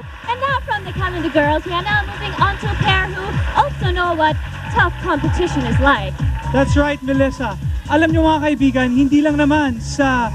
And now from the Calendar Girls, we are now moving on to a pair who also know what tough competition is like. That's right, Melissa. Alam nyo mga kaibigan, hindi lang naman sa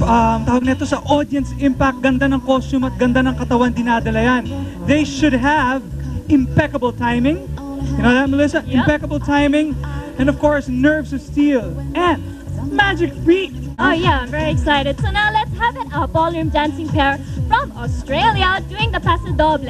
um, tawag nito sa audience impact, ganda ng costume at ganda ng katawan dinadala yan. They should have impeccable timing. You know that, Melissa? Yep. Impeccable timing. And of course, nerves of steel. And magic feet. Oh yeah, I'm very excited. So now let's have it a ballroom dancing pair from Australia doing the paso doble.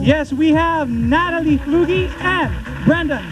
Yes, we have Natalie Flugie and Brendan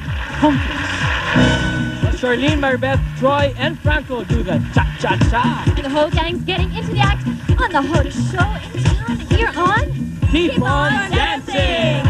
Humphries. Charlene, Maribeth, Troy, and Franco do the cha-cha-cha. The whole gang's getting into the act on the hottest show in town here on Keep, on dancing!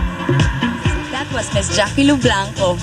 That was Miss Jackie Lou Blanco.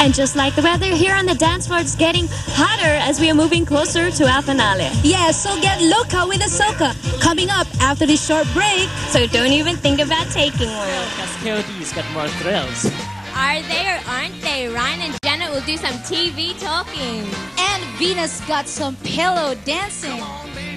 And just like the weather here on the dance floor, it's getting hotter as we are moving closer to our finale. Yes, so get loca with a soca. Coming up after this short break. So don't even think about taking one. Because KOD's got more thrills. Are they or aren't they? Ryan and Jenna will do some TV talking. And Venus got some pillow dancing.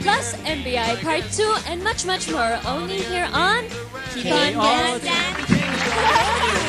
Plus MBI Part 2 and much, much more only here on Keep on Dancing.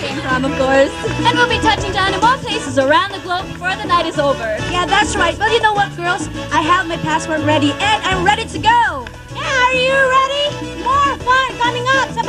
Came from, of course. And we'll be touching down in more places around the globe before the night is over. Yeah, that's right. Well, you know what, girls? I have my passport ready and I'm ready to go. Yeah, are you ready? More fun coming up sa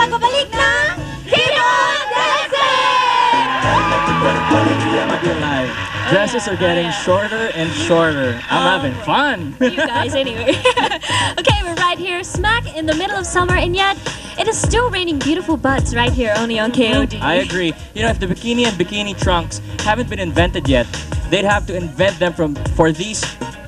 Dresses are getting ah. shorter and shorter. I'm oh. having fun. You guys, anyway. okay, we're right here, smack in the middle of summer, and yet it is still raining beautiful butts right here only on mm-hmm. KOD. I agree. You know, if the bikini and bikini trunks haven't been invented yet, they'd have to invent them from for these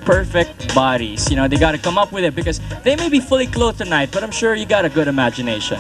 perfect bodies. You know, they got to come up with it because they may be fully clothed tonight, but I'm sure you got a good imagination.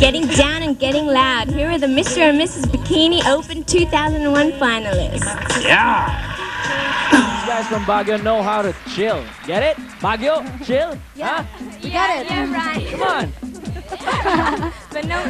Getting down and getting loud. Here are the Mr. and Mrs. Bikini Open 2001 finalists. Yeah! These guys from Baguio know how to chill. Get it? Baguio? Chill? Yeah. You got it. Yeah, right. Come on. But no,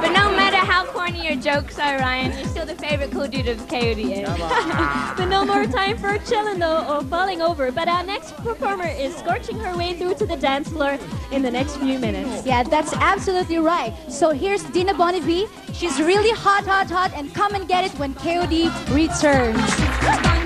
but no matter how corny your jokes are, Ryan, you're still the favorite cool dude of KODA. but no more time for chilling though or falling over. But our next performer is scorching her way through to the dance floor in the next few minutes. Yeah, that's absolutely right. So here's Dina Bonnevie. She's really hot, hot, hot, and come and get it when KOD returns.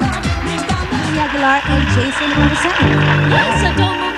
Aguilar and Jason Montesano. Yeah, so don't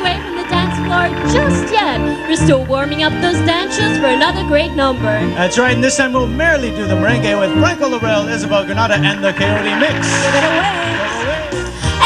move away from the dance floor just yet. We're still warming up those dancers for another great number. That's right, and this time we'll merrily do the merengue with Franco Laurel, Isabel Granada, and the Coyote Mix. Give it away.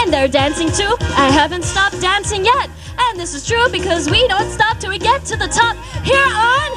And they're dancing too. I haven't stopped dancing yet. And this is true because we don't stop till we get to the top here on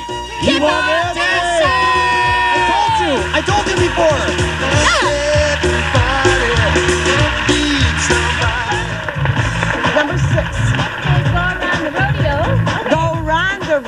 Keep On Dancing! I told you! I told you before!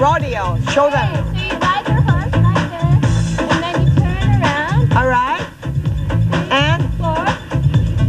Rodeo. Show Okay, them. so you ride your horse like this, and then you turn around, All right? And four,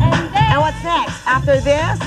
and then and what's next? After this,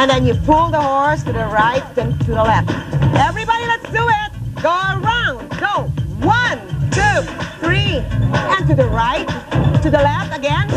and then you pull the horse to the right, then to the left. Everybody, let's do it. Go around. Go. One, two, three, and to the right, to the left again.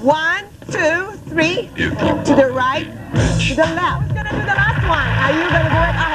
One, two, three, to the right, to the left. Who's gonna do the last one? Are you gonna do it?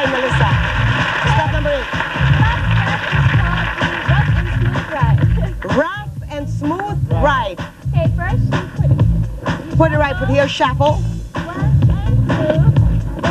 Put Put it right. Put here. Shuffle. one and two,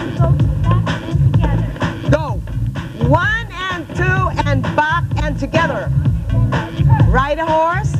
then go back and together. Go. One and two and back and together. Ride a horse.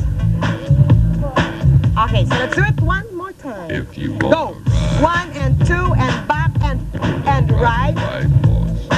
Okay, so let's do it one more time. If you Go. want to ride, One and two and back and and ride. ride horse.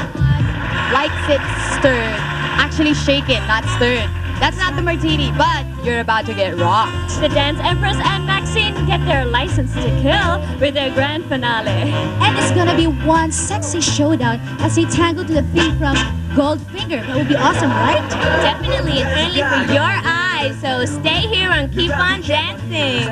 Likes it stirred. Actually shaken, not stirred. That's not the martini, but you're about to get rocked. The Dance Empress and Maxine get their license to kill with their grand finale. And it's gonna be one sexy showdown as they tangle to the theme from Goldfinger. That would be awesome, right? Definitely, it's only for your eyes. So stay here and keep on dancing.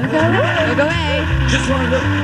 Go away.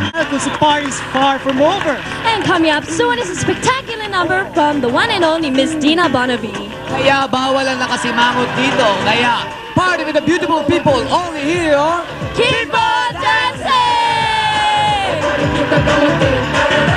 Because the party's far from over. And coming up soon is a spectacular number from the one and only Miss Dina Bonnevie. Kaya bawal ang nakasimangot dito. Kaya, party with the beautiful people only here on Keep on dancing!